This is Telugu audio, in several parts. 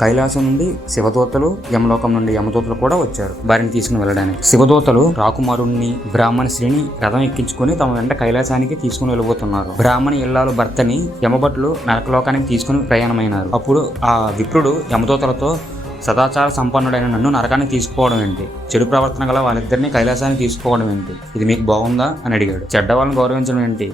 కైలాసం నుండి శివదూతలు యమలోకం నుండి యమదూతలు కూడా వచ్చారు వారిని తీసుకుని వెళ్ళడానికి. శివదూతలు రాకుమారుణ్ణి బ్రాహ్మణ శ్రీని రథం ఎక్కించుకుని తమ వెంట కైలాసానికి తీసుకుని వెళ్ళబోతున్నారు. బ్రాహ్మణ ఇల్లాలు భర్తని యమభట్లు నరకలోకానికి తీసుకుని ప్రయాణమైనారు. అప్పుడు ఆ విప్రుడు యమదూతలతో సదాచార సంపన్నుడైన నన్ను నరకానికి తీసుకుపోవడం ఏంటి? చెడు ప్రవర్తన గల వాళ్ళిద్దరిని కైలాసానికి తీసుకోవడం ఏంటి? ఇది మీకు బాగుందా? అని అడిగాడు. చెడ్డ వాళ్ళని గౌరవించడం ఏంటి?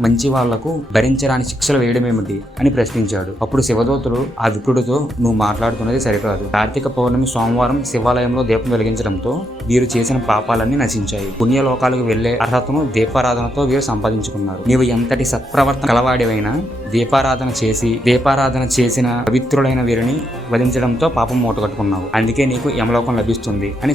మంచి వాళ్ళకు భరించరాని శిక్షలు వేయడం ఏమిటి? అని ప్రశ్నించాడు. అప్పుడు శివదూతులు ఆ విప్రుడితో నువ్వు మాట్లాడుతున్నది సరికాదు. కార్తీక పౌర్ణమి సోమవారం శివాలయంలో దీపం వెలిగించడంతో వీరు చేసిన పాపాలన్నీ నశించాయి. పుణ్యలోకాలకు వెళ్ళే అర్హతను దీపారాధనతో వీరు సంపాదించుకున్నారు. నీవు ఎంతటి సత్ప్రవర్తన కలవాడివైనా దీపారాధన చేసి దీపారాధన చేసిన పవిత్రులైన వీరిని వధించడంతో పాపం ఉన్నావు. అందుకే నీకు యమలోకం లభిస్తుంది అని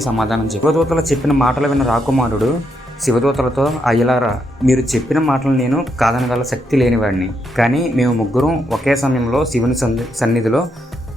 సమాధానం చెప్పి. శివదూతలు చెప్పిన మాటలు విన్న రాకుమారుడు శివదూతలతో అయ్యలారా మీరు చెప్పిన మాటలు నేను కాదనగల శక్తి లేనివాడిని. కానీ మేము ముగ్గురం ఒకే సమయంలో శివుని సన్ని- సన్నిధిలో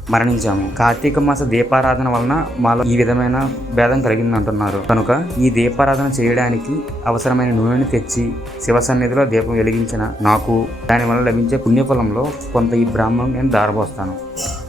మరణించాము. కార్తీక మాస దీపారాధన వలన మాలో ఈ విధమైన భేదం కలిగిందంటున్నారు. కనుక ఈ దీపారాధన చేయడానికి అవసరమైన నూనెను తెచ్చి శివ సన్నిధిలో దీపం వెలిగించిన నాకు దానివల్ల లభించే పుణ్యఫలంలో కొంత ఈ బ్రాహ్మణం నేను దారబోస్తాను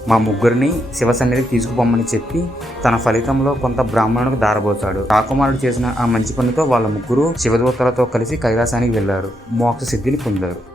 మా ముగ్గురిని శివ సన్నిధికి తీసుకుపోమని చెప్పి తన ఫలితంలో కొంత బ్రాహ్మణునికి దారబోతాడు రాకుమారుడు చేసిన ఆ మంచి పనితో వాళ్ళ ముగ్గురు శివదూతలతో కలిసి కైలాసానికి వెళ్ళారు మోక్ష సిద్ధిని పొందారు.